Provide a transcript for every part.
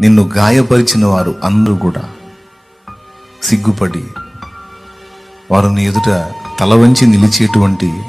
నిన్ను గాయపరిచిన వారు అందరూ కూడా సిగ్గుపడి వారు నీ ఎదుట తల వంచి నిలిచేటువంటి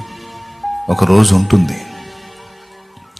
ఒక రోజు ఉంటుంది.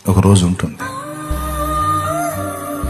ఒక రోజు ఉంటుంది.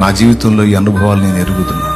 నా జీవితంలో ఈ అనుభవాలు నేను ఎరుగుతున్నా.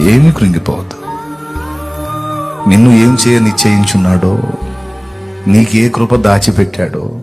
ఏమీ కృంగిపోవద్దు. నిన్ను ఏం చేయ నిశ్చయించున్నాడో నీకే కృప దాచిపెట్టాడో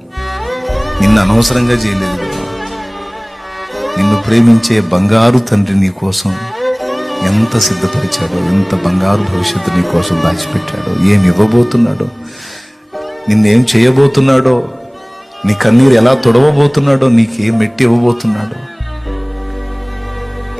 నిన్ను అనవసరంగా చేయలేదు నిన్ను ప్రేమించే బంగారు తండ్రి నీ కోసం ఎంత సిద్ధపరిచాడో ఎంత బంగారు భవిష్యత్తు నీ కోసం దాచిపెట్టాడో ఏం ఇవ్వబోతున్నాడో నిన్నేం చేయబోతున్నాడో నీ కన్నీరు ఎలా తొడవబోతున్నాడో నీకేం మెట్టి ఇవ్వబోతున్నాడో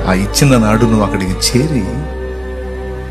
ఆ ఇచ్చిన నాడు నువ్వు అక్కడికి చేరి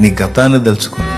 నీ గతాన్ని దలుచుకొని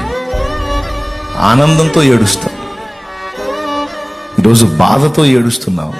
ఆనందంతో ఏడుస్తావు. ఈరోజు బాధతో ఏడుస్తున్నావు.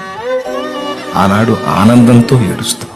ఆనాడు ఆనందంతో ఏడుస్తావు.